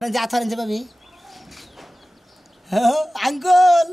যা থারেন যে পাবি আঙ্কল।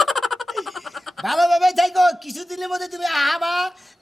ভালোভাবে থাকো কিছুদিনের মধ্যে তুমি আহাবা।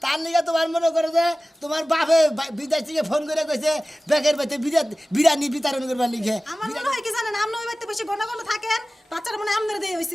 তার নিকে তোমার মনে করো যে তোমার বাপে বিদেশ থেকে ফোন করে কইছে বেকের বাড়িতে বিরা- বিরিয়ানি বিতরণ করবার লিখে আমার মনে হয় কি জানেন আপনি ওই বাড়িতে বেশি ঘন থাকেন বাচ্চারা মনে হয় আপনার দিয়ে আমি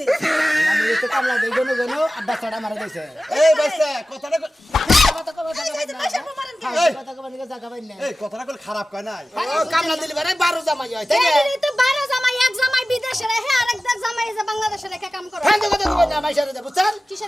তো কামলা দেই গনো গনো বাচ্চাটা মারা গেছে এই বাচ্চা কথাটা কবে কবে কথাটা কই খারাপ কয় নাই। কামলা দিলি বারে বারো জামাই হয় ঠিক আছে এই তো বাইরে জামাই এক জামাই বিদেশে রেখে আরেক দেশ জামাই যে বাংলাদেশে রেখে কাম করে। হ্যাঁ কথা কবে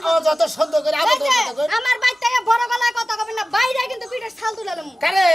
ও যত সুন্দর করে আবার কথা কই আমার বাইতে বড় গলায় কথা কবেন না বাইরে কিন্তু পিঠের ছাল তুলালাম কারে?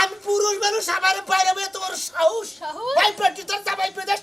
আমি পুরুষ মানুষ আমার বাইরে বের তোমার সাহস? সাহস? ভাই তোর জামাই প্রদেশ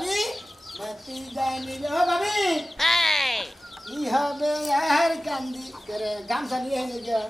ভাবি মাতি যায়নি রে ও ভাবি ই হবে? আর কান্দি করে গামছা নিয়ে এনে গিয়া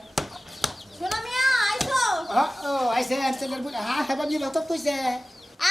মিয়া আইছো ও ও আইছে হ্যাঁ হ্যাঁ ভাবি লতপ কইছে।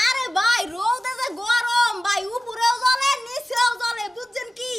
আরে ভাই রোদে যে গরম ভাই উপরেও জ্বলে নিচেও জ্বলে বুঝছেন কি?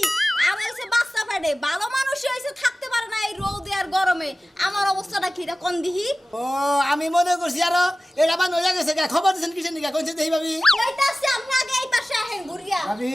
আমার বাচ্চা পেটে ভালো মানুষ হইছে থাকতে পারে না এই রোদে আর গরমে। আমার অবস্থাটা কি রে কোন দিহি? ও আমি মনে করছি আরও এটা বান হয়ে গেছে গা খবর দিছেন কিসের নিকা কইছে দেই ভাবি আপনি ভাবি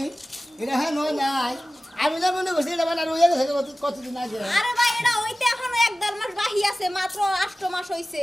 এটা হ্যাঁ নয় নাই। আমি যা মনে করছি এটা আর হয়ে গেছে কতদিন আগে। আরে ভাই এটা হইতে এখনও এক দেড় মাস বাহি আছে মাত্র আষ্ট মাস হইছে।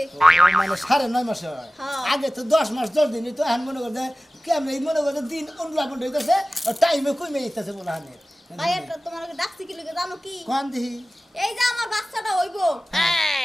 মানে সাড়ে নয় মাস হয়। হ্যাঁ। আগে তো দশ মাস দশ দিন তো এখন মনে করছে কেমন এই মনে করছে দিন অনুলাপন হইতেছে টাইমে কমে যেতেছে বলে হানে ভাই একটা তোমার ডাকছি কি লাগে জানো কি? কোন দিহি? এই যে আমার বাচ্চাটা হইব।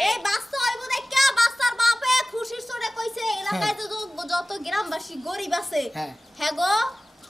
এই বাচ্চা হইব দেখা বাচ্চার বাপে খুশির চড়ে কইছে এলাকায় তো যত- যত গ্রামবাসী গরিব আছে। হ্যাঁ। হ্যাঁ গো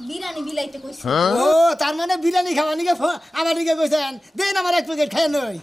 বিরানি বিলাইতে কইছে। ও তার মানে বিরিয়ানি খাওয়া নিকে আমার দিকে কইছেন দেন আমার এক প্যাকেট খাই নই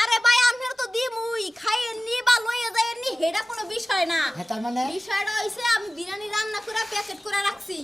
আরে ভাই আপনার তো দিমুই খাইয়ে নি বা লইয়ে যায় নি হেডা কোনো বিষয় না। হ্যাঁ তার মানে? বিষয়টা হইছে আমি বিরিয়ানি রান্না করে প্যাকেট করে রাখছি।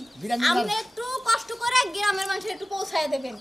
আপনি একটু কষ্ট করে গ্রামের মানুষের একটু পৌঁছায় দেবেন।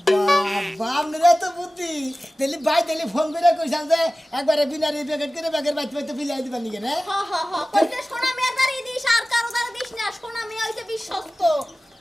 বাপ রে তো বুদ্ধি। তেলি ভাই তেলি ফোন করে কইছেন যে একবারে বিনারি প্যাকেট করে ব্যাগের বাইতে বাইতে বিলাই দিবেন নিকে রে? হ হ হ কইতে সোনা মেয়া দাঁড়ি দিস আর কারও দাঁড়ি দিস না মেয়া হইছে বিশ্বস্ত।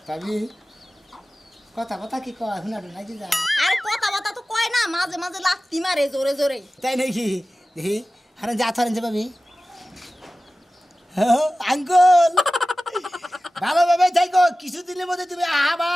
ভাবি কথা কথা কি কয় শুনা তো নাকি যা আর কথা বাতা তো কয় না মাঝে মাঝে লাত্তি মারে জোরে জোরে তাই নাকি দেখি আরে যা থারেন যে ভাবি হ্যাঁ, আঙ্কল ভালোভাবে থাকো কিছুদিনের মধ্যে তুমি আহাবা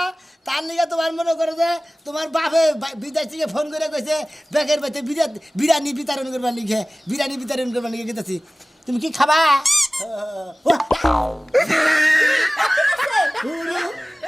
তার নিকে তোমার মনে করো যে তোমার বাপে বিদেশ থেকে ফোন করে কইছে বাড়িতে বিরা- বিরিয়ানি বিতরণ করবার লিখে বিরিয়ানি বিতরণ করবার লিখে গেতেছি তুমি কি খাবা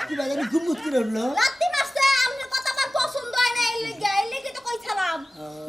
কি বাজারে গুমুত করে উঠল? লাত্তি মারছে আপনার কথা আমার পছন্দ হয় না এই লেগে এই লেগে তো কইছিলাম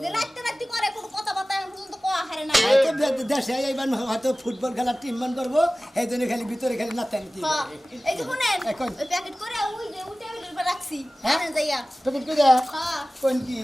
যে রাত্তে রাত্তি করে কোনো কথা বাতা এখন পর্যন্ত কয়া হারে না হয়তো দে- দেশে এইবার হয়তো ফুটবল খেলার টিম মান করব এই জন্য খালি ভিতরে খালি না তেন কি হ্যাঁ, এই যে শুনেন এখন। ওই প্যাকেট করে ওই যে উঠে টেবিলের উপর রাখছি হ্যাঁ? হ্যাঁ যাইয়া। প্যাকেট করে হ্যাঁ। কোন কি?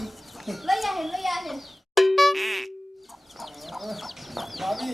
লই আহেন লই আহেন। ভাবি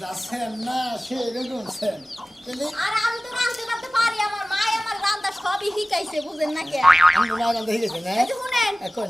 যাচ্ছেন না সে রকমছেন তাহলে আর আমি তো রাঁধতে পারতে পারি আমার মা আমার রান্না সবই শিখাইছে বুঝেন না কে? আমি না দেখে গেছে না? শুনেন। এখন।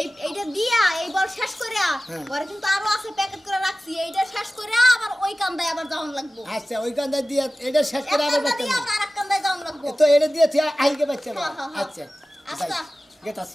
এই এইটা দিয়া এইবার শেষ করিয়া হ্যাঁ। পরে কিন্তু আরও আছে প্যাকেট করে রাখছি এইটা শেষ করে আবার ওই কান্দায় আবার যাওয়ান লাগবো। আচ্ছা ওই কান্দা দিয়ে এটা শেষ করে আবার বাচ্চা দিয়ে আবার আরেক কান্দায় যাওয়ান লাগবো। তো এটা দিয়ে তুই আইকে বাচ্চা না হ্যাঁ, হ্যাঁ। আচ্ছা আচ্ছা। গেতাস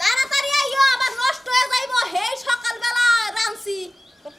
তাড়াতাড়ি আইও আবার নষ্ট হয়ে যাইবো। হে সকালবেলা রানছি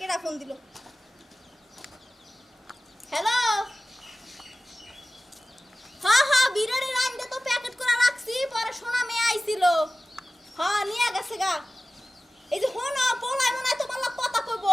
কেডা ফোন দিল। হ্যালো হ্যাঁ হ্যাঁ বিরিয়ানি রান্দে তো প্যাকেট করে রাখছি, পরে সোনা মেয়ে আইছিল। হ্যাঁ নিয়ে গেছে গা। এই যে হন পোলাই মনে হয় তোমার কথা কইব।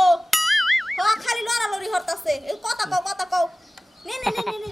হ্যাঁ খালি লড়ালড়ি হরতাছে। কথা কও কথা কও। নে নে নে নে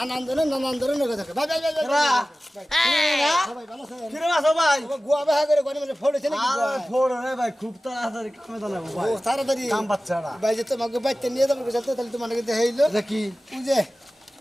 নানান ধরনের নানান ধরনের কথা বাই বাই এরা? সবাই ভালো আছেন? কিরে আছো ভাই গোয়া বাহা করে কোনে মানে ফোড়েছে নাকি? গোয়া? ফোড় রে ভাই খুব তাড়াতাড়ি কামে দাঁড়াবো ও ভাই। তাড়াতাড়ি। কাম না ভাই যে তোমাকে বাচ্চা নিয়ে যাব কোথাও তাহলে তোমার কাছে হইল দেখি ওই যে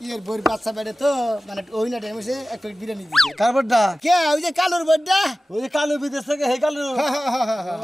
ইয়ের বইয়ের বাচ্চা বেড়ে তো মানে ওই না টাইম এসে এক প্লেট বিরিয়ানি দিছে কারবারটা কে? ওই যে কালোর বইটা। ওই যে কালু বিদেশ থেকে হে কালু।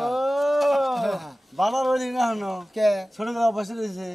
ও ভালো না হনো কে? ছোট গলা বসে রয়েছে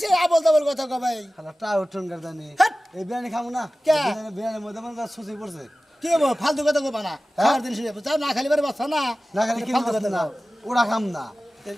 সে আবল তাবল কথা কবাই খালা টা উঠুন গাদানি হাট! এই বিরিয়ানি খাব না। কে? বিরিয়ানি- মধ্যে মনে সুচি পড়ছে। কি হব ফালতু কথা কবা না। খাওয়ার জিনিস হয়ে। না খালি বারে বাচ্চা না। না খালি কিনে ফালতু কথা না? ওরা খাম না।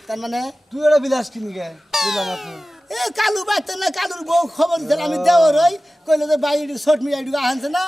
তার মানে? তুই ওরা বিলাস কিনি গে? দিলাম তুই এ কালু বাচ্চা না কালুর বউ খবর দিছিল আমি দেওয়া রই। কইলো যে ভাই শর্ট মিয়া এটুকু আনছে না।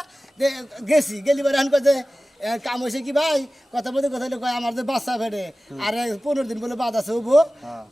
গেছি। গেলি বারে আন কইছে এ, কাম হয়েছে কি ভাই? কথা বলতে কথা কয় আমার যে বাচ্চা ফেটে আর পনেরো দিন বলে বাদ আছে হব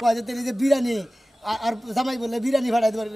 কয় যে বিরিয়ানি আর জামাই বললে বিরিয়ানি ভাড়া দেবার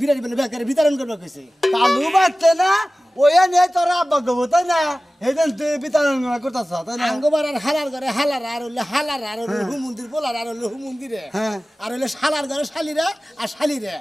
বিরিয়ানি বলে বেকারে বিতরণ করব কইছে। কালু বাচ্চা না ওয়া নিয়ে তোরা আব্বা গবো তাই না? হেদেন তুই বিতরণ করতেছ তাই না? আঙ্গবার আর হালার ঘরে হালার আর হইলে হালার আর হইলে হু মন্দির পোলার আর হইলে হু মন্দিরে হ্যাঁ। আর হইলে শালার ঘরে শালিরা আর শালিরে।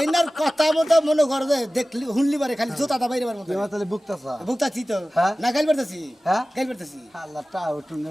এইনার কথা মতো মনে করে দেখলি হুনলি বারে খালি জোতাটা বাইরে বার মতো। আমার তাহলে বুকতাছ ভুগতাছি তো। হ্যাঁ? না গাইল পারতাছি হ্যাঁ? গাইল পারতাছি আল্লাহ টাও টুনে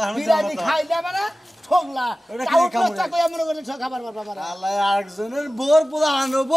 আমি বিরিয়ানি খাই না মানে ঠোকলা ওটা কি চাউল কামড়ে? চাকু মনে করে ছ খাবার পারবা মারা আল্লাহ আরেকজনের বোর পোলা আনব।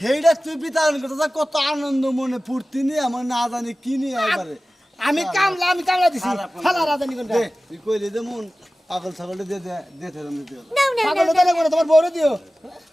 সেইটা তুই বিতরণ করতে কত আনন্দ মনে ফুর্তি নিয়ে আমার না জানি কি নিয়ে একবারে আমি কামলা আমি কামলা দিছি। ফালা রাজানি কোনটা? দে তুই কইলি দে মন। পাগল ছাগলটা দিয়ে দে দে দে আমি দিও পাগল তো লাগবে তোমার বউরে দিও।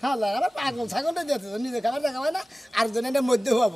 হালা আবার পাগল ছাগলটা দিয়েছে নিজে খাবার দেখা হয় না আর এটা মধ্যে হব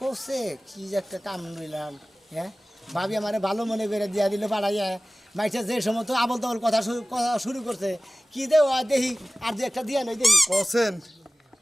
কোসে কি যে একটা কাম নিলাম হ্যাঁ? ভাবি আমারে ভালো মনে করে দিয়া দিল পাড়াইয়া। মাইসা যে সময় তো আবল তাবল কথা শুরু- কথা শুরু করছে কি দে ও দেখি আর যে একটা দিয়া নই দেখি। কছেন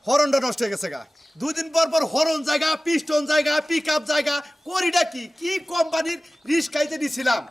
হরনটা নষ্ট হয়ে গেছে গা। দুদিন পর পর হরন জায়গা পিস্টন জায়গা পিক আপ জায়গা করিটা কি? কি কোম্পানির রিস্ক খাইতে দিছিলাম?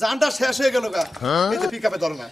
জানটা শেষ হয়ে গেল গা। এই যে পিক আপে ধরে না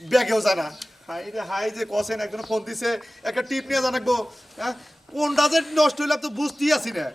ব্যাগেও জানা। হাই রে হাই যে কছেন একজন ফোন দিছে একটা টিপ নিয়ে জানাকবো হ্যাঁ? কোনটা যে নষ্ট হইলাম তো বুঝতেই আছি না।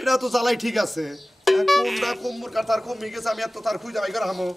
এটা তো জ্বালাই ঠিক আছে। হ্যাঁ, কোনটা কম্বর কার তার কমে গেছে আমি এত তার খুঁজে করে হামো।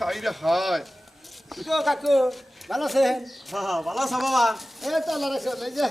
হাই রে হাই। তো কাকু ভালো আছেন? হ্যাঁ হ্যাঁ ভালো আছো বাবা। এই তো আল্লাহ রাখছে এই যে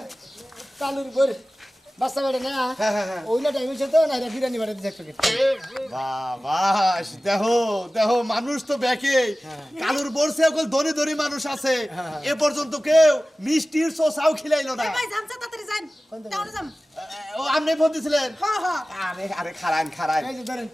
কালুর বই। বাচ্চা বেড়ে না? হ্যাঁ, হ্যাঁ, হ্যাঁ। ওইলা টাইম হয়েছে তো না বিরিয়ানি বাবা দেহ মানুষ তো ব্যাকে কালুর বর্ষে ওগুলো ধনী ধনী মানুষ আছে। এ পর্যন্ত কেউ মিষ্টির শোষাও খিলাইলো না। ও আপনি ফোন দিছিলেন? হ্যাঁ হ্যাঁ। আরে আরে খারান খারান। এই যে ধরেন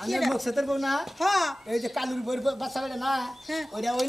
আমি? মুখ না। হ্যাঁ। এই যে কালুর বই বাচ্চা বেড়ে না। ওইটা ওই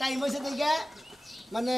টাইম হয়েছে দেখে মানে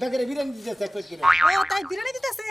বেকারে বিরিয়ানি দিতেছে পেট করে? ও তাই বিরিয়ানি দিতেছে?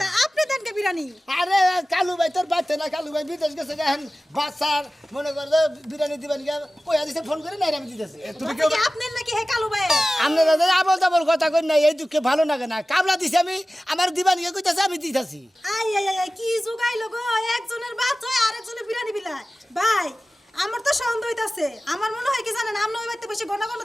তা আপনি দেন কে বিরিয়ানি। আরে কালু ভাই তোর বাচ্চা না কালু ভাই বিদেশ গেছে গেছেন বাচ্চার মনে কর যে বিরিয়ানি দিবেন গা কইয়া দিছে ফোন করে নাই আমি দিতেছি। তুমি কেউ আজকে আপনার নাকি হে কালু ভাই? আপনারা দাদা আবল তাবল কথা কই নাই এই দুঃখে ভালো লাগে না। কাবলা দিছি আমি আমার দিবানি কইতাছে আমি দিতাছি। আই আই আই, কি জুগাইলো গো? একজনের বাচ্চা হয় আরেকজনের বিরিয়ানি বিলায় ভাই আমার তো সন্দেহ হইতাছে। আমার মনে হয় কি জানেন আপনি ওই বাড়িতে বেশি ঘন ঘন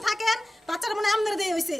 থাকেন বাচ্চারা মনে হয় আপনার দিয়ে হইছে।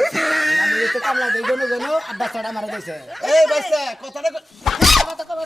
আমি তো কামলা দেই গনো গনো আর বাচ্চাটা মারা দিছে এই বাইসা কথাটা কথা কবা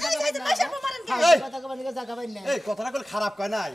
এই কথাটা খারাপ কয় নাই?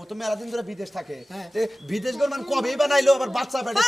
ও তো মেলা দিন ধরে বিদেশ থাকে। হ্যাঁ। বিদেশ গল মানে কবে বানাইলো? আবার বাচ্চা বেড়ে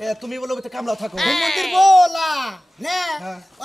হ্যাঁ। তুমি বলে কামলা থাকো। মন্দির বলা হ্যাঁ।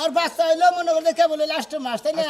আর বাচ্চা হইল মনে করে কে বলে লাস্ট মাস তাই না?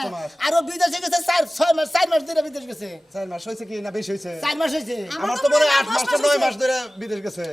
আর ও বিদেশে গেছে চার ছয় মাস চার মাস ধরে বিদেশ গেছে। চার মাস হয়েছে কি না বেশি হয়েছে? চার মাস হয়েছে। আমার তো মনে হয় হয় আট মাস মাস নয় মাস ধরে বিদেশ গেছে।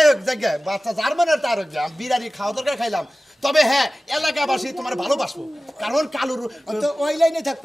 যাই জায়গায় বাচ্চা যার তার বিরিয়ানি খাওয়া দরকার খাইলাম। তবে হ্যাঁ এলাকাবাসী তোমার ভালোবাসবো কারণ কালুর তো ওই লাইনে তার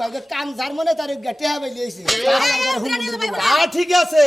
ঠিক আছে।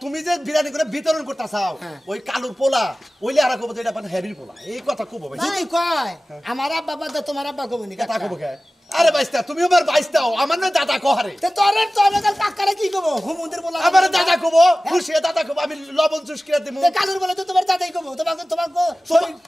তুমি যে বিরিয়ানি করে বিতরণ করতে চাও হ্যাঁ। ওই কালুর পোলা ওইলে আর কবো এটা পোলা। এই কথা কবো ভাই। কয়? আমার আব্বা বাদ তোমার আব্বা কবনি কথা কবো কে? আরে বাইস্তা তুমি আমার বাইস্তাও আমার না দাদা কহারে তে তোরে তোরে কাল কাকারে কি কবো হুমুদের বলা আমার দাদা কবো খুশি দাদা কবো আমি লবণ চুষ কিরা দিব তে কালুর বলে তো তোমার দাদাই কবো তোমাকে তোমাকে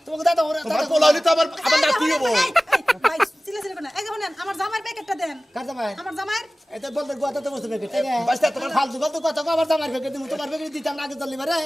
তোমাকে দাদা ওরা তোমার দাদা পোলা তো আমার আমার নাতি হব করে না। এই শুনেন, আমার জামাইয়ের প্যাকেটটা দেন। কার জামাই আমার জামাইয়ের? এটা বলতে কথা তো বলতে পেকে তাই তোমার- ফালতু ফালতু কথা কো আবার জামার তোমার দিতাম না আগে চললি বারে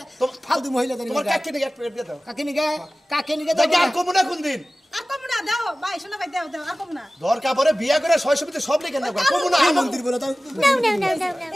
ফালতু মহিলা তোমার কাকে নিয়ে এক দিয়ে দাও? কাকে নিগে কাকে নিগে দেখি আর কমু না কোন দিন আর কম না দাও। ভাই শোনা ভাই দাও দাও আর কম না। দরকার পরে বিয়া করে শৈশবীতে সব লিখে নেব কমু না। মন্দির বলে তো।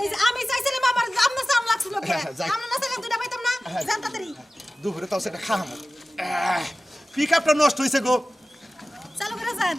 এই যে আমি চাইছিলাম আমার আপনার সাম লাগছিল কে হ্যাঁ, না চাইলে দুটা পাইতাম না। জান দুপুরে তাও সেটা খাওয়াবো পিক আপটা নষ্ট হয়েছে গো। চালু করে যান।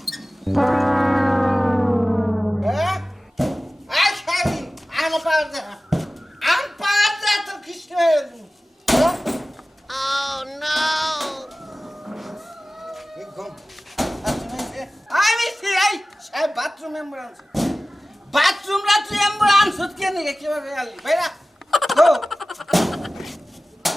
আমি সিরাই সাহেব বাথরুম অ্যাম্বুলেন্স বাথরুম রাত্রি অ্যাম্বুলেন্স কে নিয়ে কীভাবে আলি ভাইরা তো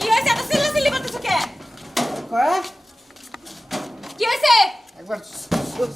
কি হয়েছে? এত চিল্লা চিল্লি করতেছো কে? কি হয়েছে? একবার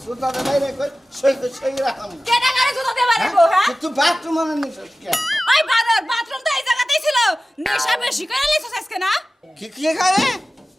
সুতাতে বাইরে কই সই সই রাখাম। কেটা গাড়ি জুতো দিয়ে বাড়াবো হ্যাঁ? তুই বাথরুম মানে নিস কে? ওই বাদর বাথরুম তো এই জায়গাতেই ছিল। নেশা বেশি করে লিখছিস আজকে না? কি কি খাবে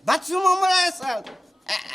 বাথরুম আমরা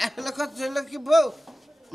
আসলে কত হলো কি বউ।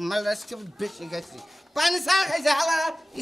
মাল আজকে বেশি খাইছি। পানি চা খাইছে হালা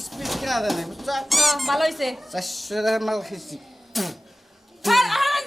স্পিড কিনা দেয় না বুঝছ? হ্যাঁ, ভালো হয়েছে চারশো মাল খাইছি।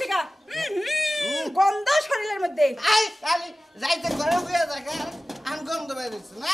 থেকে গন্ধ শরীরের মধ্যে। আই খালি যাইতে ঘরে বইয়া থাকে না?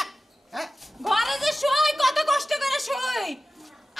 হ্যাঁ? ঘরে যে শুই কত কষ্ট করে শুই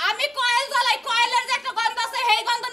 আমি কয়েল জ্বালাই কয়েলের যে একটা গন্ধ আছে সেই গন্ধ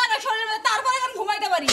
লাগে শরীরের মধ্যে তারপরে এখন ঘুমাইতে পারি।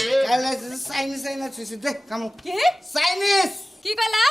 চাইনিজ চাইনিজ দেখ কি? চাইনিজ কি কইলা?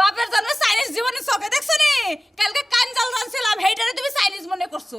বাপের জন্ম চাইনিজ জীবনে চোখে দেখছ নি? কালকে কাঞ্জাল জানছিলাম হেইটারে তুমি চাইনিজ মনে করছ।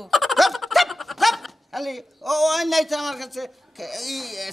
খালি ও ওই নাই আমার কাছে।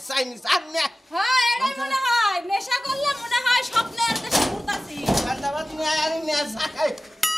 চাইনিজ আর হ্যাঁ এটাই মনে হয়। নেশা করলে মনে হয় স্বপ্নের দেশে ঘুরতাছি। ঠান্ডাবাদ নিয়ে আর নিয়ে শাখাই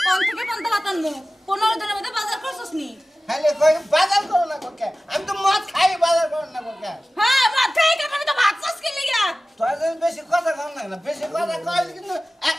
কোন থেকে পান্তা বাতানমু পনেরো দিনের মধ্যে বাজার করছস নি? খালি কই বাজার করো না কোকে আমি তো মদ খাই বাজার করো না কোকে হ্যাঁ মদ খাই কেন আমি তো ভাত চাষ কিনলি গা। তোর বেশি কথা কম না বেশি কথা কইলে কিন্তু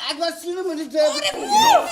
একবার সিলু মিলি তো ওরে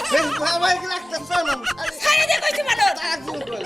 বেশি খাবার কি একটা শোনো ছাড়ে দিয়ে কইছি বানর তাক দিমু কই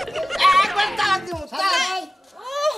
একবার তাক দিমু তাক উহ,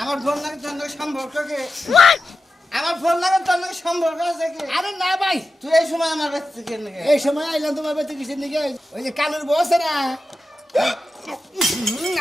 আমার ফোন লাগে তোর নাকি সম্পর্ক কি আমার ফোন লাগে তোর কি? আরে না ভাই। তুই এই সময় আমার কাছ থেকে নিয়ে এই সময় আইলাম তোমার বাড়িতে কিসের নাকি? ওই যে কালুর না?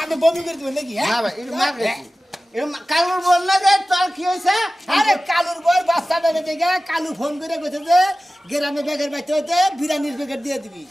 আমি বমি করে দেবো নাকি হ্যাঁ? ভাই এটা মার কালুর বল না যে তোর কি হয়েছে? আরে কালুর বল বাচ্চা বেড়ে থেকে কালু ফোন করে কইছে যে গ্রামে বেগের বাইতে হইতে বিরিয়ানির প্যাকেট দিয়ে দিবি।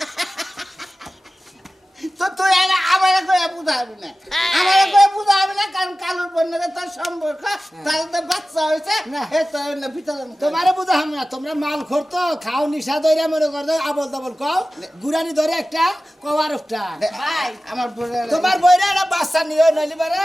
তো তুই আর আমার কয়ে বুঝাবি না। আমার কয়ে বুঝাবি না কারণ কালুর বন্যাকে তোর সম্পর্ক তার তো বাচ্চা হয়েছে না। এ তো ভিতরে তোমারে বুঝাম না তোমরা মাল খরতো খাও নিশা ধরে মনে করো আবল তাবল কও গুরানি ধরে একটা কওয়ার একটা ভাই। আমার তোমার বইরে একটা বাচ্চা নিও নইলে পারে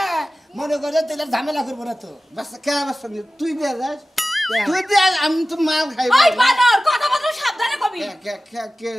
মনে করে তেলের ঝামেলা করব না তো। বাচ্চা কেন বাচ্চা নিয়ে তুই দিয়ে যাস তুই আমি তো মাল খাই কথা বলতে সাবধানে কবি। কে কে?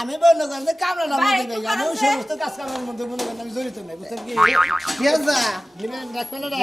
আমি মনে করেন যে কামলা নাম ভাই, আমি। সমস্ত কাজ কামের মধ্যে মনে করেন আমি জড়িত নাই বুঝছেন কি? কে নিবেন রাখবেন না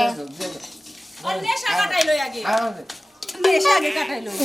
আর নেশা কাটাই লই আগে। আমাদের নেশা আগে কাটাই লই।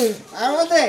আমাদের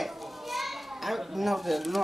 না না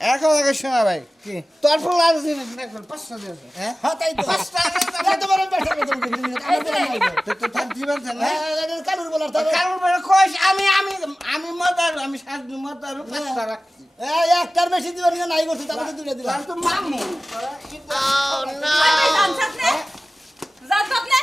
এখন আগে শোনা ভাই কি? তোর ফল আর জিনিস না পাঁচটা দিয়েছে হ্যাঁ? হ্যাঁ তাই তো। পাঁচটা তাই তো। বড় তো। তো না হ্যাঁ, কালুর বলার কইস আমি আমি আমি মদার আমি সাজু মদার পাঁচটা রাখছি। এই একটার বেশি দিবেন না নাই করছি তাহলে দুটো দিলাম। তার তো মামু। নে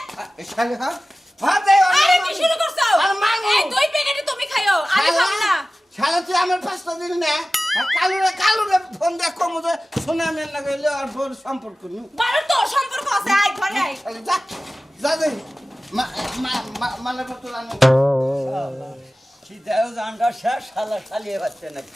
শালি হ্যাঁ। হ্যাঁ। দে আরে কি শুরু করছ? আর মামু। এই দুই প্যাকেটই তুমি খাইও আমি খাব না। শালা তুই আমার পাঁচটা দিল না। কালুরে কালুরে ফোন দেখ কমু যে শোনা মেন না গেলে আর ফোন সম্পর্ক নেই। বানর তো সম্পর্ক আছে আই ঘরে আই শালি যা যা দে। মা মা মানে আনো। খিদাও জানটা শেষ শালা শালিয়ে পাচ্ছে নাকি।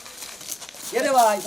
এরে ভাই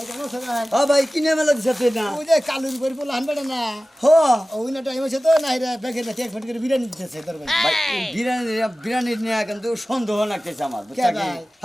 ও ভাই কিনে মেলা দিছে তুই না ওই যে কালুর বই বলে আনবে না হো ওই না টাইম আছে তো না রে এক করে বিরিয়ানি দিতেছে তোর ভাই ভাই বিরিয়ানি বিরিয়ানি নিয়ে কিন্তু সন্দেহ লাগতেছে আমার?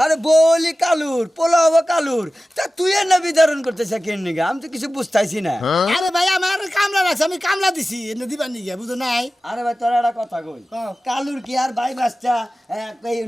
আরে বলি কালুর পোলাও কালুর তা তুই এর না বিতরণ করতেছে কেন নিগা আমি তো কিছু বুঝতাইছি না আরে ভাই আমার কামলা রাখছে আমি কামলা দিছি এনে দিবার নিগে বুঝো নাই আরে ভাই তোর একটা কথা কই কালুর কি আর ভাই বাচ্চা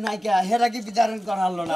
নাইকা হেরা কি বিতরণ করা হলো না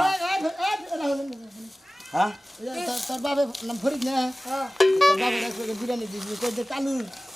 হ্যাঁ? তোর- বাবা নাম ফরিদ না? তোর বাবা রাখবে বিরিয়ানি দিবি। কই যে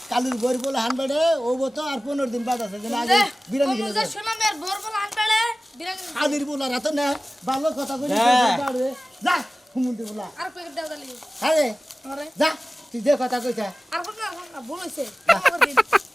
কালুর বই বলে হানবাড়ে ও তো আর পনেরো দিন বাদ আছে যেন আগে বিরিয়ানি খেলে কালির বলার হাতে না ভালো কথা কই হ্যাঁ। যা হুমুন্দি বলা। আর প্যাকেট দাও দালি আরে আরে যা তুই যে কথা কইছা। আর কোন না ভুল হইছে।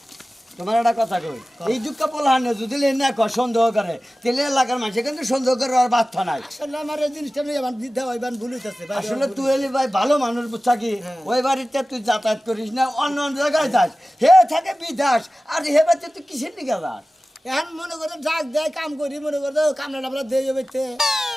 তোমার একটা কথা কই? এই যুগকা পোলাহান যদি না কর সন্দেহ করে। তেলে এলাকার মানুষে কিন্তু সন্দেহ করে আর বার্তা নাই। আসলে আমার এই জিনিসটা নিয়ে আমার দিতে হয় বান ভুল হইতাছে আসলে তুই এলি ভাই ভালো মানুষ বুঝছা কি? হ্যাঁ। ওই বাড়িতে তুই যাতায়াত করিস না অন্য অন্য জায়গায় যাস। হে থাকে বিদাস আর হে বাচ্চা তুই কিসের দিকে যাস? এখন মনে করে ডাক দেয় কাম করি মনে করে কামলা টামলা দিয়ে যাবে।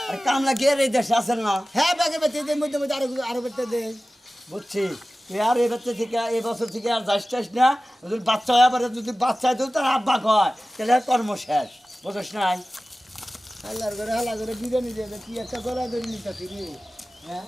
আর কামলা গিয়ে এই দেশে আসেন না? হ্যাঁ ব্যাগে বেতে দেয় মধ্যে মধ্যে আরও আরও বেতে দেয় বুঝছি। আর বাচ্চা থেকে এই বছর থেকে আর যাস টাস না। যদি বাচ্চা হয়ে পারে যদি বাচ্চা হয় তার আব্বা কয় তাহলে আর কর্ম শেষ। বুঝিস নাই? হাল্লার করে হাল্লা করে বিরিয়ানি দেবে কি একটা গলা ধরে নিতেছি রে। হ্যাঁ?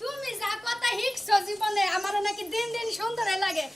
তুমি যা কথা হিকছ জীবনে আমার নাকি দিন দিন সুন্দর লাগে।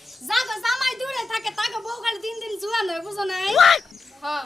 জামাই দূরে থাকে তাকে বউ খালি দিন দিন জুয়ান হয় বুঝো নাই? হ্যাঁ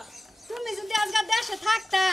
তুমি যদি আজকাল দেশে থাকতা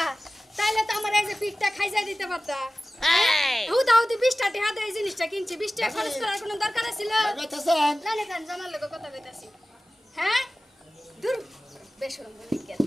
তাইলে তো আমার এই যে পিঠটা খাই যাই দিতে পারতা। হুদা বিশটা টেহা দেয় জিনিসটা কিনছি বিশ টাকা খরচ করার কোনো দরকার ছিল বেতাছেন না না খান জামার লোক কথা কইতাছি। হ্যাঁ? দূর। বেশ বলি কেন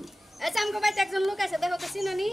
আচ্ছা আমগো বাড়িতে একজন লোক আছে দেখো তো চিনি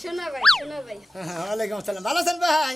শোনা ভাই শোনা ভাই। ওয়ালাইকুম আসসালাম। ভালো আছেন ভাই?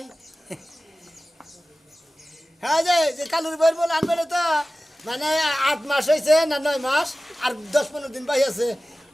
হ্যাঁ যে যে কালুর বইয়ের বলে আনবে তো? মানে আট মাস হয়েছে না নয় মাস? আর দশ পনেরো দিন ভাই আছে।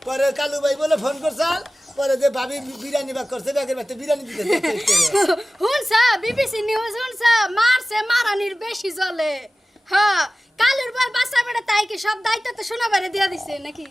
পরে কালু ভাই বলে ফোন করছাল পরে যে ভাবি বিরিয়ানি বাক করছে ব্যাগের বাড়িতে বিরিয়ানি দিতে হুনসা বিবিসি নিউজ হুনসা মারছে মারানির বেশি জলে। হ্যাঁ কালুর বার বাসা বেড়া তাই কি সব দায়িত্ব তো শোনা বাইরে দিয়ে দিছে নাকি?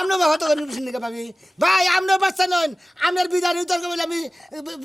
আমরা বা হত করে নিকে ভাবি ভাই আপনার বাচ্চা নন আপনার বিরিয়ানি তরকারি বলে আমি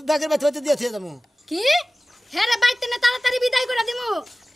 ব্যাগের বাড়িতে হতে দিয়েছি যাব কি? হেরে বাইতে না তাড়াতাড়ি বিদায় করে দিমু।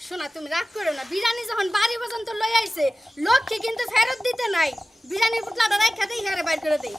শোনা তুমি রাগ করো না বিরিয়ানি যখন বাড়ি পর্যন্ত লই আইছে লক্ষ্মী কিন্তু ফেরত দিতে নাই। বিরিয়ানির পুতলাটা দাদাই দেই ইহারে বাইর করে দেই।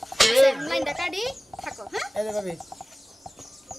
লাইনটা কাটি থাকো হ্যাঁ? এই দে ভাবি।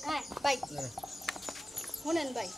হ্যাঁ বাই। শুনেন ভাই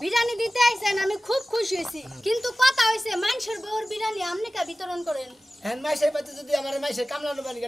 বিরিয়ানি দিতে আইছেন আমি খুব খুশি হয়েছি। কিন্তু কথা হইছে মানুষের বউর বিরিয়ানি আপনি কা বিতরণ করেন? হ্যাঁ মাইসের যদি আমার মাইসের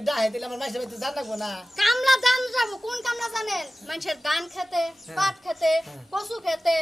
ডাহে তাহলে আমার মাইসের বাড়িতে জান লাগবো না? কামলা দান যাব কোন কামলা জানেন? মানুষের ধান খেতে পাট খেতে কচু খেতে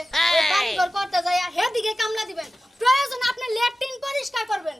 বাড়িঘর করতে যায় হেদিকে কামলা দিবেন। প্রয়োজন আপনি ল্যাট্রিন পরিষ্কার করবেন।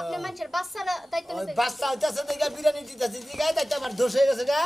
আপনি মানুষের বাচ্চারা দায়িত্ব ওই নিতে বাচ্চা হইতেছে দেখে বিরিয়ানি দিতেছে দিকে তাই তো আমার দোষ হয়ে গেছে গা।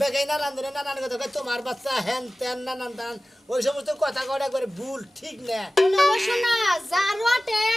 বেগাই নানান ধরে নানান কথা তোমার বাচ্চা হ্যান ত্যান নানান তান। ওই সমস্ত কথা কটা করে ভুল ঠিক না। শোনা যার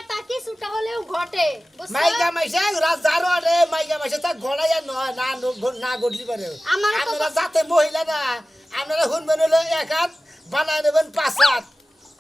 তা কিছুটা হলেও ঘটে বুঝছ? মাইকা মাইসা রাত জারো আরে মাইকা মাইসা তা গড়াইয়া নয় না ন- না গড়লি পারে। আমারও তো- আপনারা যাতে মহিলা না আপনারা শুনবেন হলো এক হাত বানায় নেবেন পাঁচ হাত।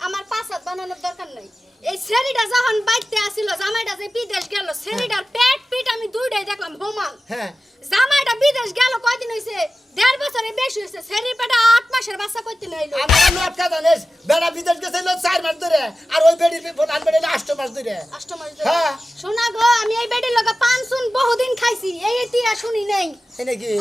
আমার পাঁচ হাত বানানোর দরকার নাই। এই ছেড়িটা যখন বাইতে আসিল জামাইটা যে বিদেশ গেল ছেড়িটার পেট পিট আমি দুইটাই দেখলাম হোমান হ্যাঁ। জামাইটা বিদেশ গেল কয়দিন হইছে? দেড় বছরের বেশি হইছে। ছেড়ির পেটে আট মাসের বাচ্চা কয়দিন হইল আমরা নটকা জানিস? বেড়া বিদেশ গেছে হলো চার মাস ধরে আর ওই বেড়ির আনবে হলো আষ্ট মাস ধরে। অষ্ট মাস ধরে। হ্যাঁ। শোনা গো আমি এই বেডির লগে পান শুন বহুদিন খাইছি এই ইতিহাস শুনি নাই। নাকি?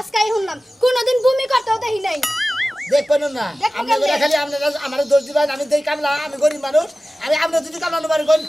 আজকাই শুনলাম কোনোদিন বমি করতেও দেখি নাই। দেখবেন না। দেখব খালি আপনারা আমার দোষ দিবেন আমি দেই কামলা আমি গরিব মানুষ আমি আপনার যদি কামলা নেবার কোন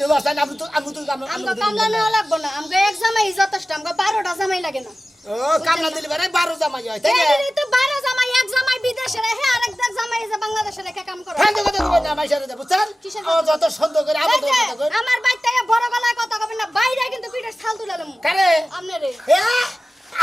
নেওয়া আমি তো আমি তো কামলা আমগো কামলা নেওয়া লাগবো না আমগো এক জামাই যথেষ্ট আমগো বারোটা জামাই লাগে না। ও কামলা দিলে বারো জামাই হয় তাই তো বারো জামাই এক জামাই বিদেশে রেখে আরেক জামাই যে বাংলাদেশে রেখে কাম করে। হ্যাঁ কথা বলবেন না আমার সাথে বুঝছেন? ও যত করে আমার কথা কই আমার বাড়িতে বড় গলায় কথা কবেন না বাইরে কিন্তু পিঠের ছাল তুলে কারে? আপনারে এ,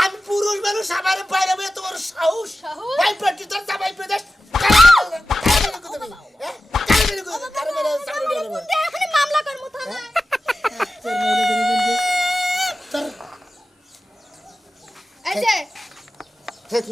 আমি পুরুষ মানুষ আমার বাইরে বলে তোমার সাহস? ভাই প্রতি তোর জামাই প্রদেশ এখানে মামলা করব থানায় এই যে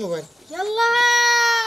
মোবাইল। আল্লাহ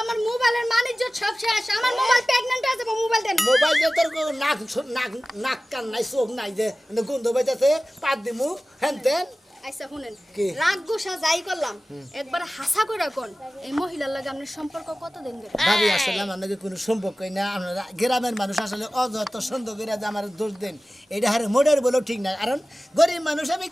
আমার মোবাইলের বাণিজ্য সব শেষ। আমার মোবাইল প্রেগন্যান্ট আছে মোবাইল দেন। মোবাইল দিয়ে তোর নাক নাক নাক কান নাই চোখ নাই যে গন্ধ পাইতেছে। পাত দিমু হেন তেন। আচ্ছা শুনেন। রাগ গোসা যাই করলাম একবার হাসা করে কোন এই মহিলার লাগে আপনার সম্পর্ক কতদিন ধরে ভাবি আসলে আমার নাকি কোনো সম্পর্কই না আপনারা গ্রামের মানুষ আসলে অযত সুন্দর করে যে আমার দোষ দেন এটা হারে মোডের বলেও ঠিক না। কারণ গরিব মানুষ আমি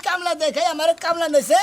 কামলা দেখাই আমার কামলা নইছে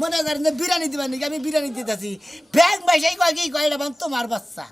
মনে করেন বিরিয়ানি দিবার নাকি আমি বিরিয়ানি দিতেছি। ব্যাগ বাইসাই কয় কি কয় এটা তোমার বাচ্চা।